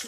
พ่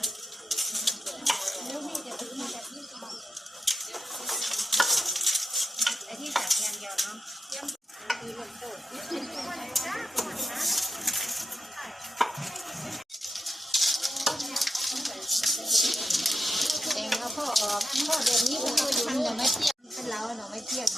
อเดือนนี้ก็อยู่หน่อไม่เทียงเป็นเราหน่อไม่เทียง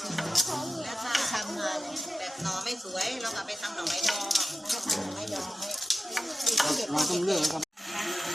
แล้วถ้าทำงานแบบหน่อไม่สวยเราก็ไปทำหน่อไม้ดองเราก็ทน้องให้เราต้องเลือกครับ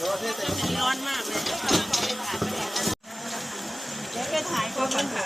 ร้อนมากเลยเดี๋ยวไปถ่ายก็ปัญหา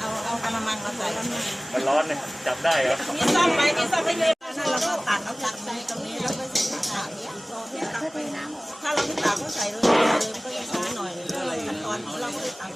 เอาเอากระมังมาใส่มันร้อนเนี่ยจับได้เหรอมีซ่อมไหมมีซ่อมให้เลยนั่นเราก็ตัดเอาตัดใส่ตรงนี้แล้วก็ใส่ตัดเนี้ยตัดไปน้ำถ้าเราไม่ตัดก็ใส่เลยเลยก็จะช้าหน่อยเลยขั้นตอนของเราก็เลยตัด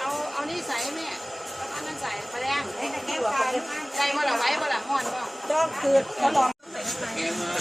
เอาเอานี่ใส่แม่เอาอันนั้นใส่ปลาแดงใจบ่ละไว้บ่ละห่อนบ่ก็คือเขาลอง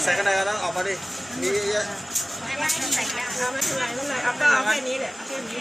ใส่กันไหนแล้วออกมาดิ มีเยอะเอาไม่เป็นไรไม่เป็นไรเอาก็เอาแค่นี้แหละแค่นี้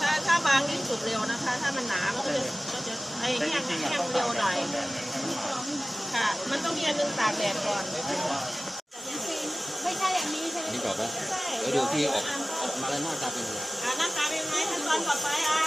ถ้าถ้าบางนี่สุดเร็วนะคะ ถ้ามันหนามันก็จะก็จะไอ้แห้งแห้งเร็วหน่อยค่ะ มันต้องมีอันนึงตากแดดก่อน ไม่ใช่อันนี้ใช่ไหมนี่ก่อนนะเดี๋ยวดูที่ออกออกมาแล้วหน้าตาเป็นยังไงหน้าตาเป็นไงขั้นตอนต่อไปอะ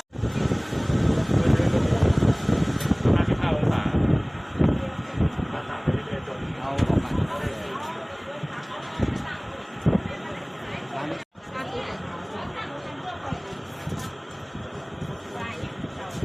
55องศารักษาไปเรื่อยๆจน เอาออกมา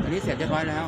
อันนี้เสร็จเรียบร้อยแล้ว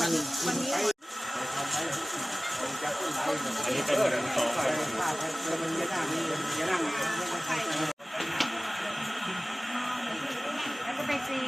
มันมันอันนี้เป็นหนึ่งสองแล้วก็ไปซี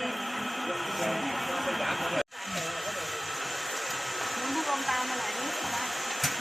น้ำผู้ลมตามมาหลนี่นะ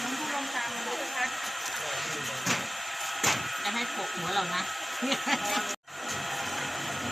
น้ำผู้ลมตามมาหลนะคะ จะให้ปกหัวเรานะ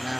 นะ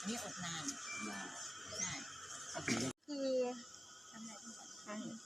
อันนี้อบนานใช่คือ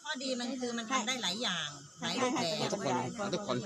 ข้อดีมันคือมันทำได้หลายอย่างหลายรูปแบบทุกคนทุกคน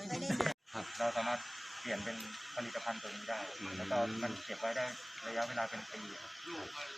เราสามารถเปลี่ยนเป็นผลิตภัณฑ์ตัวนี้ได้ แล้วก็มันเก็บไว้ได้ระยะเวลาเป็นปี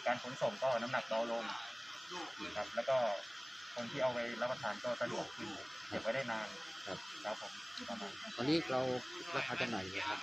การขนส่งก็น้ำหนักเบาลง ครับ แล้วก็คนที่เอาไว้รับประทานก็สะดวกขึ้นเก็บไว้ได้นานครับครับผมประมาณตอนนี้เราราคาจำหน่ายอยู่ครับ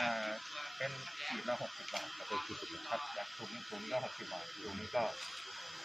อ่าเป็นขีดละหกสิบบาทครับเป็นกี่สิบครับจากถุงถุงนี้ก็หกสิบบาทถุงนี้ก็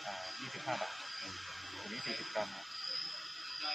อ่ายี่สิบห้าบาทถุงนี้สี่สิบกรัมครับ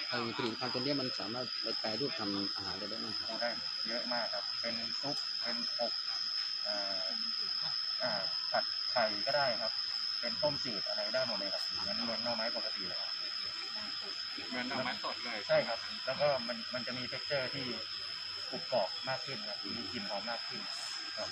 ไอ้ผลิตภัณฑ์ตัวเนี้ยมันสามารถไปแปรรูปทำอาหารได้ไหมครับทำได้เยอะมากครับ เป็นซุปเป็นอบอ่าอ่าผัดไข่ก็ได้ครับ เป็นต้มจืดอะไรได้หมดเลยครับเหมือนเหมือนหน่อไม้ปกติเลยครับเหมือนหน่อไม้สดเลยใช่ครับ แล้วก็มันมันจะมีเท็กเจอร์ที่กรุบกรอบมากขึ้นครับมีกลิ่นหอมมากขึ้นครับ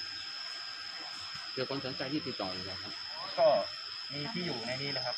เกี่ยวกับคนสนใจที่ติดต่ออยู่ครับ ก็มีที่อยู่ในนี้เลยครับ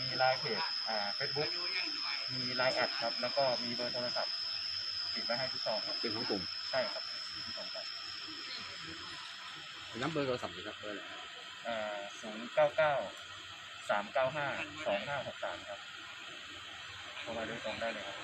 มีไลน์เพจอ่าเฟซบุ๊กมีไลน์แอดครับ แล้วก็มีเบอร์โทรศัพท์ติดไว้ให้ทุกซองครับเป็นของกลุ่มใช่ครับที่ส่งไปน้ำเบอร์โทรศัพท์อยู่ครับเบอร์อะไรครับอ่า ศูนย์เก้าเก้าสามเก้าห้าสองห้าหกสามครับโทรมาโดยตรงได้เลยครับ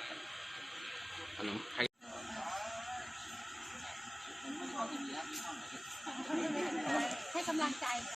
ขนมไทยให้กำลังใจ